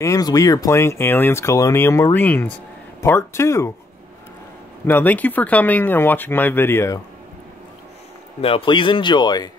Games we are playing Aliens Colonial Marines Part 2. Now thank you for coming and watching my video. Now please enjoy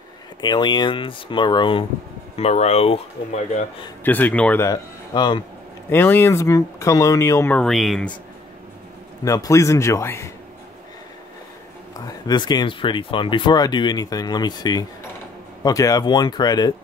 Aliens Moreau Moreau. Oh my god. Just ignore that. Um Aliens M Colonial Marines. Now please enjoy. This game's pretty fun. Before I do anything, let me see. Okay, I have one credit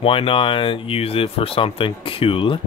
why not use it for something cool?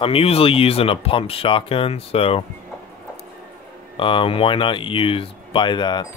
I'm usually using a pump shotgun, so um, why not use by that?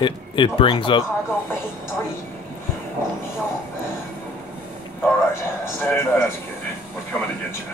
It it brings up. Cargo Bay three. All right, stay fast, kid. We're coming to get you.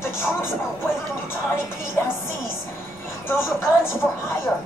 The troops are waiting to tiny PMCs. Those are guns for hire.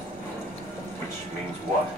Which means what?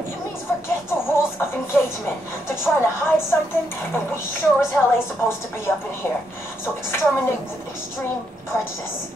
It means forget the rules of engagement. They're trying to hide something, and we sure as hell ain't supposed to be up in here. So exterminate with extreme prejudice.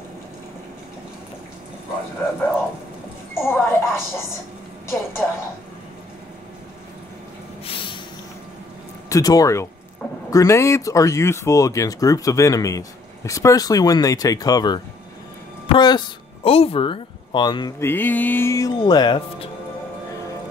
Roger that, Val. Oorah to ashes. Get it done. Tutorial. Grenades are useful against groups of enemies, especially when they take cover. Press over on the left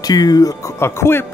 to equip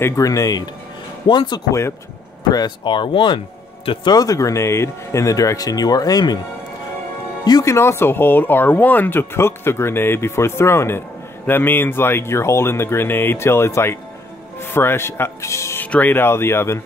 a grenade. Once equipped, press R1 to throw the grenade in the direction you are aiming. You can also hold R1 to cook the grenade before throwing it. That means like you're holding the grenade till it's like fresh, straight out of the oven.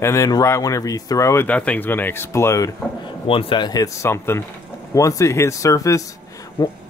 And then right whenever you throw it, that thing's to explode once that hits something. Once it hits surface,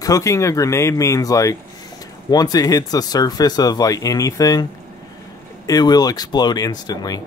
cooking a grenade means like once it hits a surface of like anything, it will explode instantly.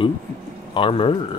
Ooh, armor.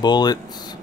Bullets.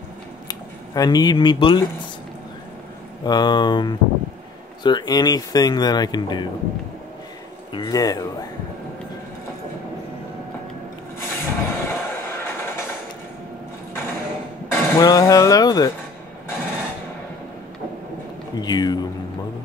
I need me bullets. Um, is there anything that I can do? No. Well, hello there. You mother.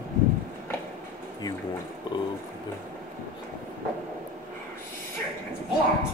You want open. Shit, it's blocked.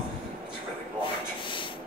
It's really blocked.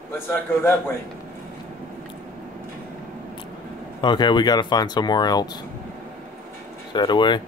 Let's not go that way. Okay, we gotta find somewhere else. Is that a way?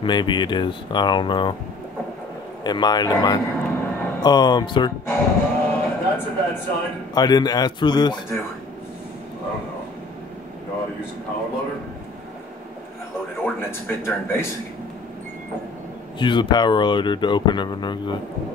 Maybe it is. I don't know. It might, it might. Um, sir. Uh, that's a bad sign. I didn't ask for What this. want to do? I don't know. You know how to use a power loader? A loaded ordnance a bit darn basic. Use the power loader to open up an exit.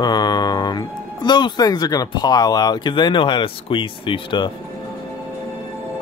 Um, those things are gonna pile out because they know how to squeeze through stuff.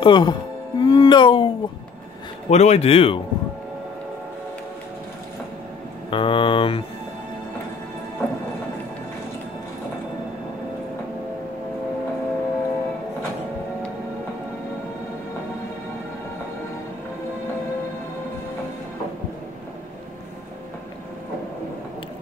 Oh no! What do I do? Um.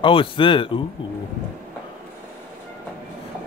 Oh, it's this. Ooh.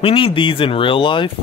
We need these in real life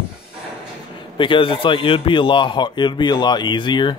because it's like it would be a lot. It would be a lot easier,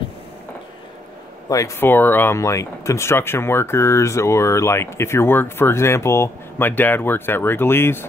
like for um like construction workers or like if you work, for example, my dad works at Wrigley's.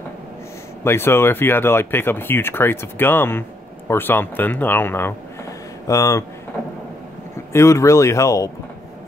Like so, if you had to like pick up huge crates of gum or something, I don't know. Um, it would really help,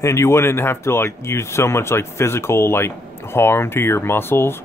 and you wouldn't have to like use so much like physical like harm to your muscles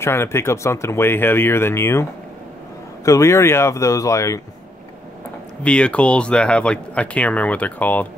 trying to pick up something way heavier than you. Because we already have those like vehicles that have like I can't remember what they're called,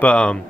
but um,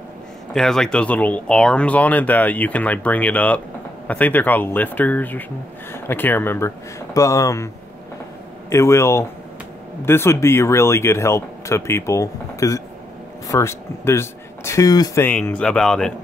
it has like those little arms on it that you can like bring it up. I think they're called lifters or something. I can't remember, but um, it will. This would be a really good help to people because first there's two things about it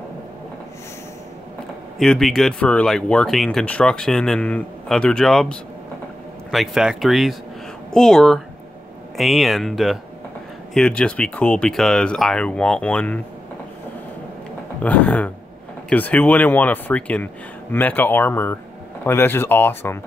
it would be good for like working construction and other jobs like factories or and it would just be cool because i want one. Because who wouldn't want a freaking mecha armor? Like that's just awesome.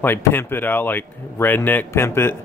Like pimp it out like redneck pimp it.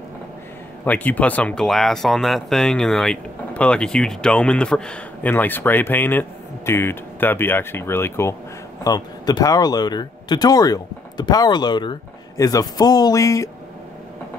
Like you put some glass on that thing and like put like a huge dome in the front and like spray paint it, dude, that'd be actually really cool. Um, the power loader tutorial. The power loader is a fully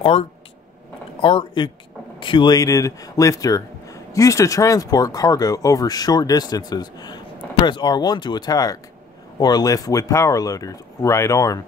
arc articulated lifter used to transport cargo over short distances. Press R1 to attack or lift with power loaders, right arm,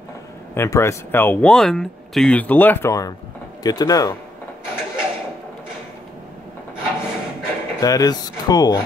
and press L1 to use the left arm. Good to know. That is cool.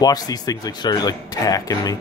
Watch these things like start like tacking me.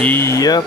Yep.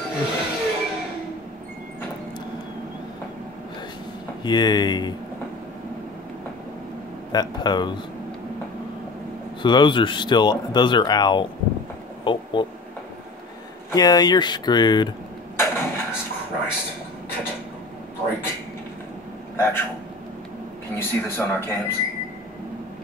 Yay. That pose. So those are still, those are out. Oh. Yeah, you're screwed. Jesus Christ. Break. Actual. Can you see this on our cams?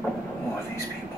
Who are these people?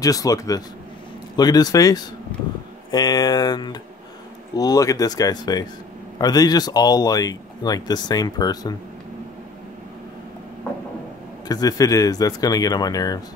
Just look at this. Look at his face. And look at this guy's face. Are they just all like like the same person? Cuz if it is, that's going to get on my nerves.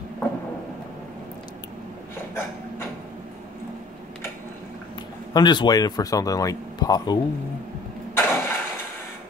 I'm just waiting for something like pop. Ooh.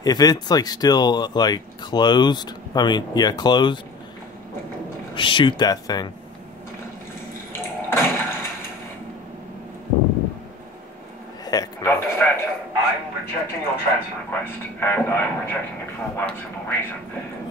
If it's like still like closed, I mean, yeah, closed. Shoot that thing. Heck no. Dr. Stanton, I'm rejecting your transfer request, and I'm rejecting it for one simple reason.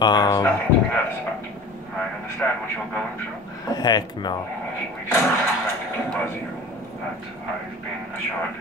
Um. There's nothing to be nervous about. I understand what you're going through. Heck no. A few weeks ago, practically was you. But I've been assured,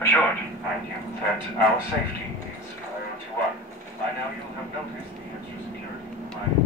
assured, mind you, that our safety is priority one. By now you'll have noticed the extra security provided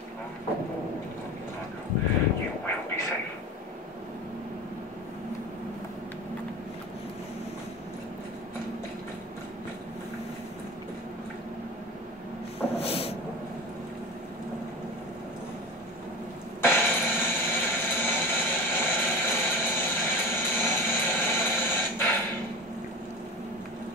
by the You will be safe.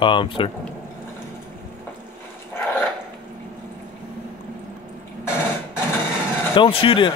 Um, sir. Don't shoot it.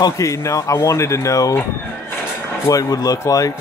Okay, now I wanted to know what it would look like.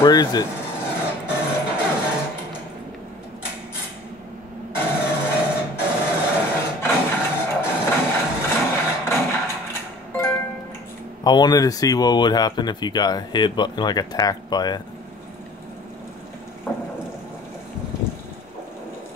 Where is it? I wanted to see what would happen if you got hit, but like attacked by it.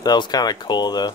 That was kind of cool, though.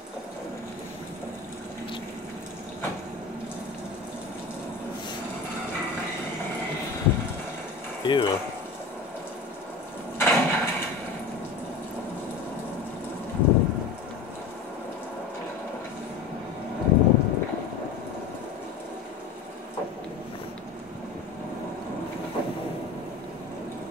Ew.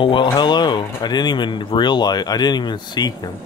Oh well, hello. I didn't even realize. I didn't even see him.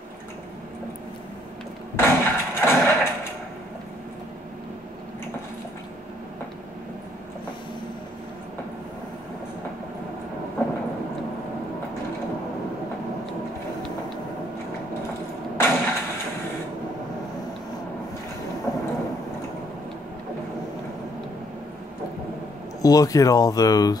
Look at all those.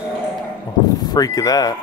Oh, freak of that.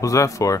What's that for?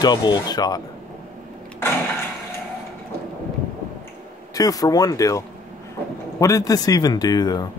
Double shot. Two for one deal. What did this even do, though?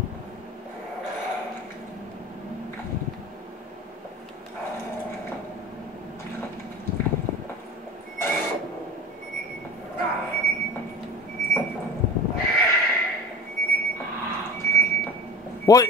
What?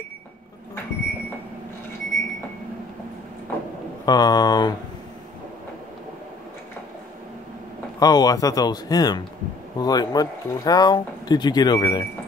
Um. Oh, I thought that was him. I was like, what? How did you get over there?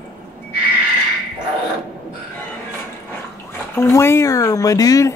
Where, my dude?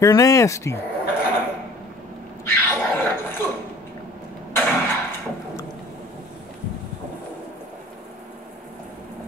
You're nasty.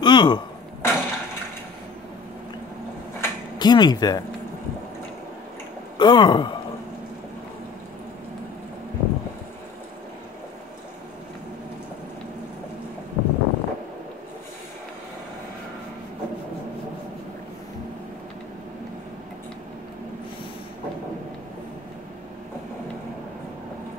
Ugh. Give me that. Ugh.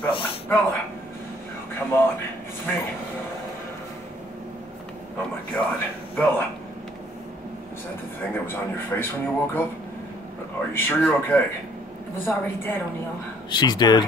Bella, Bella! Oh, come on, it's me. Oh my god, Bella! Is that the thing that was on your face when you woke up? Are you sure you're okay? It was already dead, O'Neal. She's dead.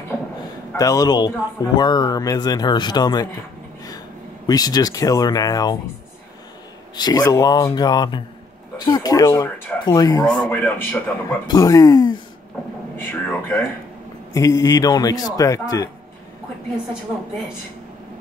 That little worm is in her stomach. We should just kill her now. She's a long goner. That's Just kill her, please. We're on our way down to shut down the weapons. Please. Sure you're okay? He, he don't expect it. Quit being such a little bitch.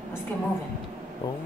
Let's get moving. Oh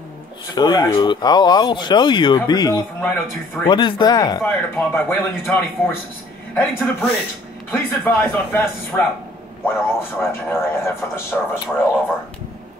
Show you. I'll, I'll show you a Recovered B. Bella from Rhino 2-3. What is that? Being fired upon by Weyland-Yutani forces. Heading to the bridge. Please advise on fastest route. Winter move through engineering ahead for the service rail, over.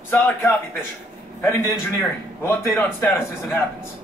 Solid copy, Bishop. Heading to engineering. We'll update on status as it happens.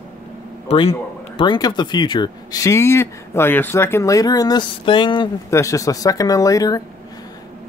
Brink, brink of the future. She, like a second later in this thing, that's just a second later,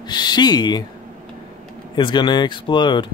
she is gonna explode.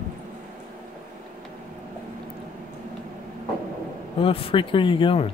Where the freak are you going?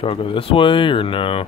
Do I go this way or no?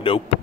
Nope.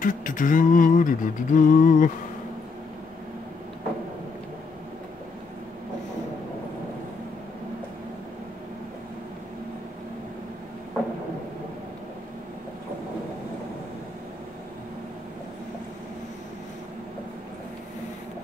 Do-do-do-do-do-do-do.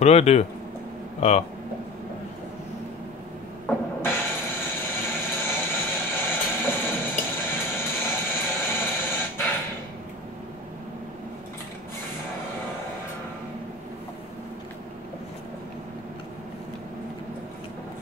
What do I do? Oh.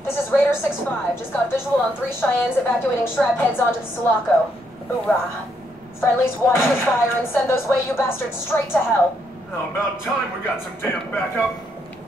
This is Raider 6-5. Just got visual on three Cheyennes evacuating strap heads onto the Sulaco. Hoorah. Friendlies watch the fire and send those way you bastards straight to hell. Now, about time we got some damn backup.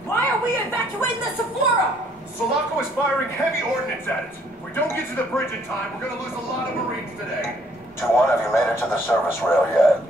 Why are we evacuating the Sephora? Sulaco is firing heavy ordnance at it. If we don't get to the bridge in time, we're gonna lose a lot of Marines today. 2-1, have you made it to the service rail yet?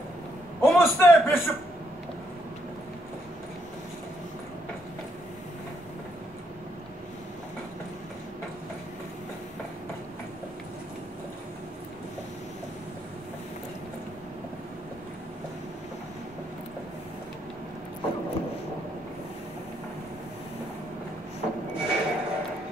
Almost there, Bishop.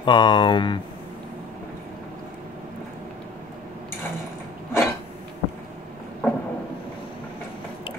Um.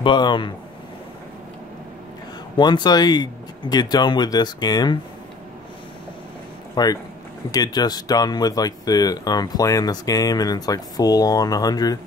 But um, once I get done with this game, like get just done with like the um playing this game and it's like full on 100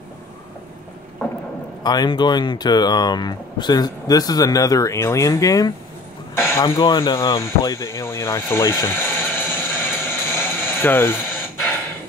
I'm going to um since this is another alien game I'm going to um, play the Alien Isolation because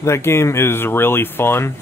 that game is really fun.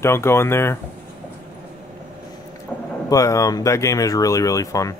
Don't go in there. But um, that game is really, really fun.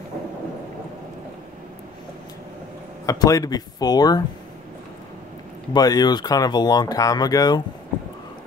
I played it before, but it was kind of a long time ago.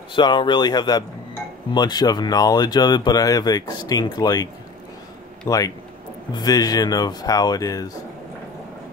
So I don't really have that much of knowledge of it, but I have a extinct like like vision of how it is.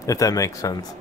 If that makes sense.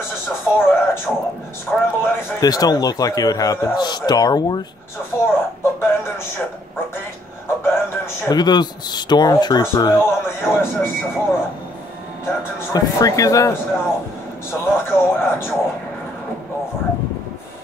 This is Sephora Actual. Scramble anything. This don't look like it would happen. out of there. Star Wars? Sephora, abandoned ship. Repeat, abandoned ship. Look at those All personnel stormtroopers. the USS Sephora. Captain's The freak is call that? Sulaco Actual. Over.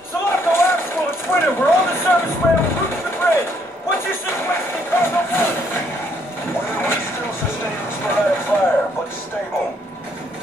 Sulaco Actual, it's winter. We're on the service rail en route to the bridge. What's your situation in cargo one? Weather was still sustaining sporadic fire, but stable.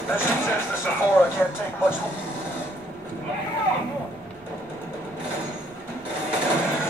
Mission says the Sephora can't take much.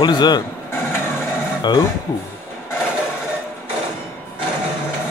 What is that? Oh.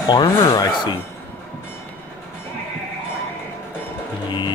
Armor, I see.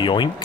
Yoink.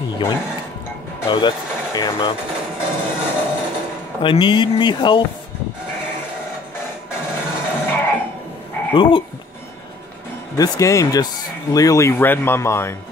Yoink. Oh, that's ammo. I need me health. Ooh. This game just literally read my mind.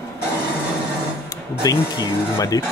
Thank you, my dude.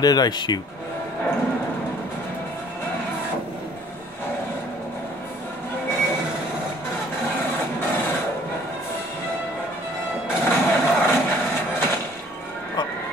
Why did I shoot?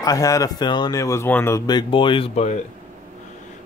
I had a feeling it was one of those big boys, but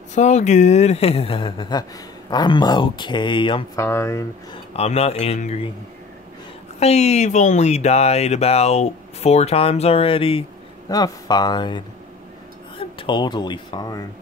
it's all good. I'm okay. I'm fine. I'm not angry. I've only died about four times already. I'm fine. Totally fine.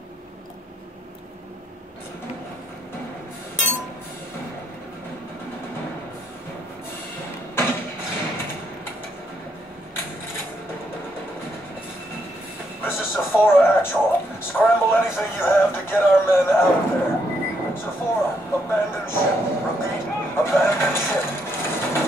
This is Sephora Actual. Scramble anything you have to get our men out of there. Sephora, abandon ship. Repeat, abandon ship.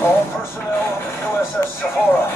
All personnel on the USS Sephora.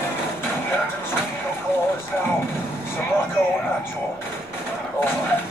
Captain's radio call is now Sulaco Actual. Over.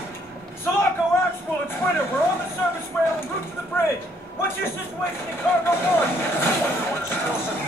Sulaco Actual, it's winter. We're on the service rail en route to the bridge. What's your situation in cargo one?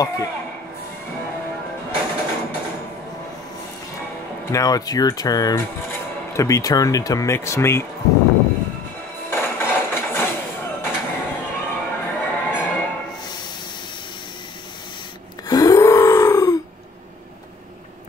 Suck it. Now it's your turn to be turned into mixed meat.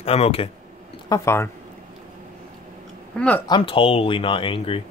I'm okay. I'm fine. I'm not I'm totally not angry.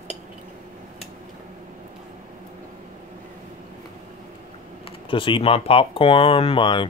Just eat my popcorn, my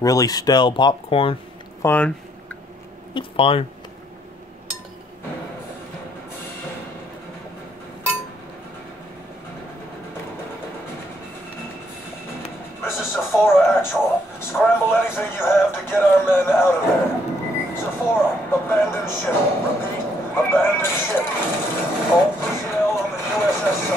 really stale popcorn. Fine. It's fine.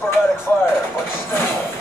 Sporadic fire, but stable.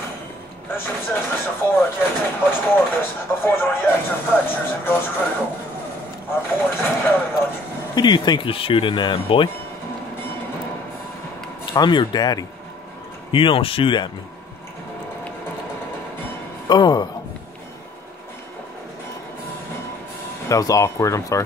Bishop says the Sephora can't take much more of this before the reactor fractures and goes critical. Our boys are counting on you. Who do you think you're shooting at, boy? I'm your daddy. You don't shoot at me. Ugh. That was awkward, I'm sorry.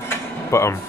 But, um.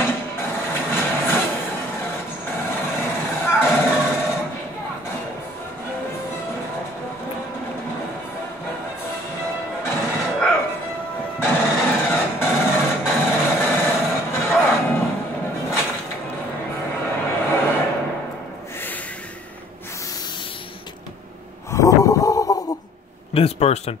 This person.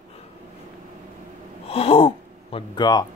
Oh my god.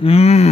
Mmm.